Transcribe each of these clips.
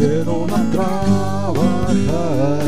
pusieron a trabajar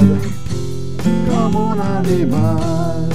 como un animal.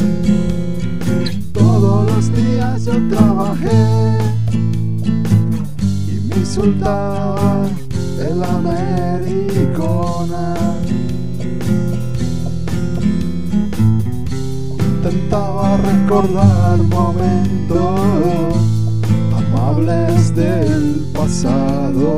Todos los días yo trabajé y me insultaba el americana. Intentaba recordar momentos amables del pasado,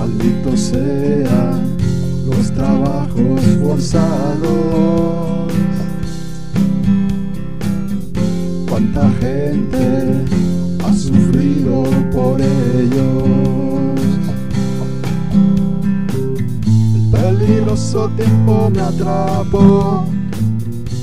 malditos sean los trabajos forzados. Cuánta gente ha sufrido por ellos. El peligroso tiempo me atrapó,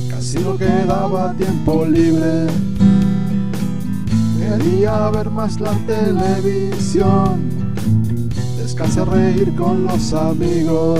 casi no quedaba tiempo libre. Quería ver más la televisión, descansar, reír con los amigos,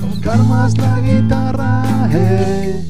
tocar más la guitarra. hey.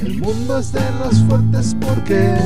El mundo es de los fuertes porque,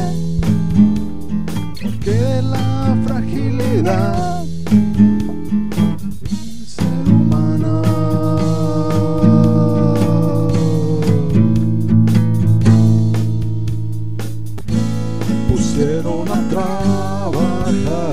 porque la fragilidad pusieron a trabajar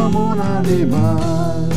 como un animal.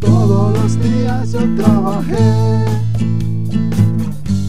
Todos los días yo trabajé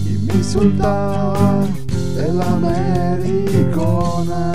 y me insultaba el americana.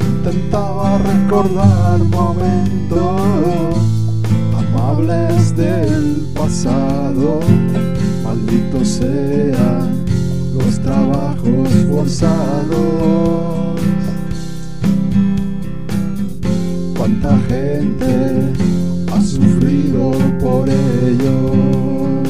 Intentaba recordar momentos amables del pasado malditos sean los trabajos forzados. Cuánta gente ha sufrido por ellos.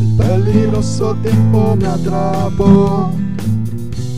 El peligroso tiempo me atrapó,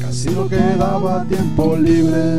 casi no quedaba tiempo libre.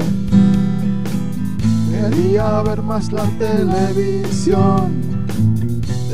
Quería ver más la televisión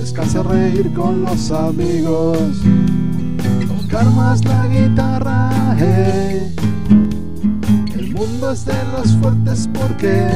descansar, reír con los amigos, tocar la guitarra. hey. El mundo es de los fuertes porque,